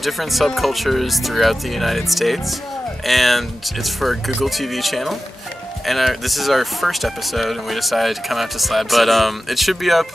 different subcultures throughout the United States, and it's for a Google TV channel. And our, this is our first episode, and we decided to come out to Slab. But um, it should be up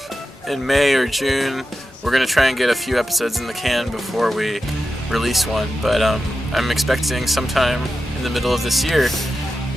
in May or June. We're gonna try and get a few episodes in the can before we release one. But um, I'm expecting sometime in the middle of this year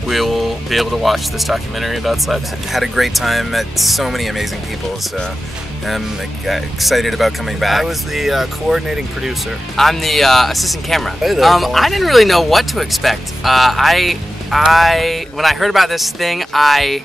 we'll be able to watch this documentary about slabs. Had a great time, met so many amazing people, so I'm excited about coming back. I was the uh, coordinating producer. I'm the uh, assistant camera. Hey there, um, Colin. I didn't really know what to expect. Uh, I, I, when I heard about this thing, I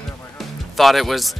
thought it was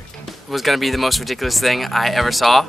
was going to be the most ridiculous thing I ever saw,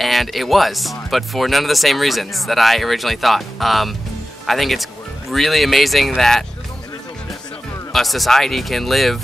and it was, but for none of the same reasons that I originally thought. Um, I think it's really amazing that a society can live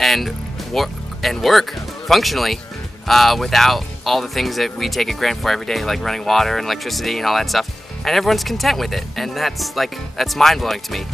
and work and work functionally uh, without all the things that we take it granted for every day, like running water and electricity and all that stuff. And everyone's content with it, and that's like that's mind blowing to me.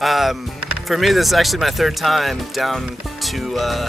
Um, for me, this is actually my third time down to uh,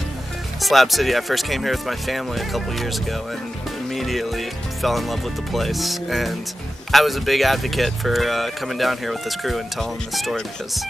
Slab City. I first came here with my family a couple years ago and immediately fell in love with the place. And I was a big advocate for uh, coming down here with this crew and telling this story because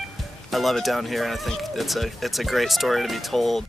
I love it down here, and I think it's a it's a great story to be told.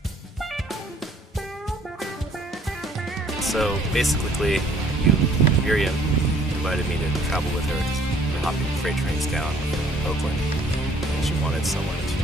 So basically, you, Miriam, invited me to travel with her. We're hopping freight trains down from Oakland, and she wanted someone to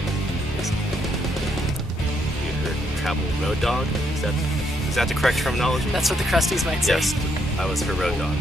basically be her travel road dog. Is that is that the correct terminology? That's what the Crusties might say. Yes, I was her road dog.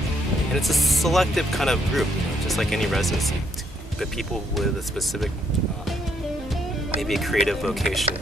And it's a selective kind of group, you know, just like any residency. But people with a specific, uh, maybe a creative vocation,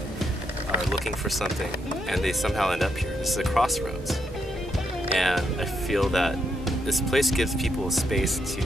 are looking for something, and they somehow end up here. This is a crossroads. And I feel that this place gives people a space to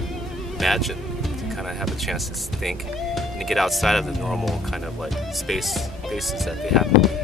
imagine, to kind of have a chance to think, and to get outside of the normal kind of like space spaces that they happen to be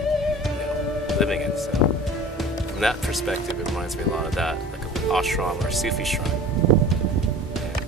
you know, living in. So from that perspective, it reminds me a lot of that, like an ashram or a Sufi shrine.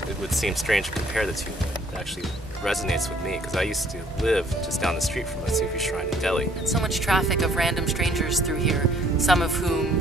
And it would seem strange to compare the two, but it actually resonates with me because I used to live just down the street from a Sufi shrine in Delhi. So much traffic of random strangers through here, some of whom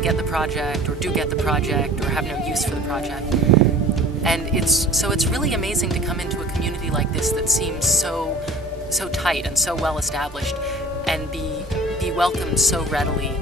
they get the project or do get the project or have no use for the project. And it's so it's really amazing to come into a community like this that seems so so tight and so well established and be be welcomed so readily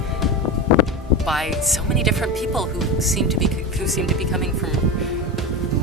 by so many different people who seem to be who seem to be coming from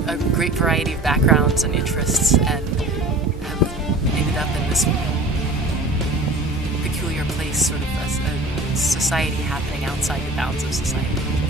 a great variety of backgrounds and interests and have ended up in this sort of as a society happening outside the bounds of society.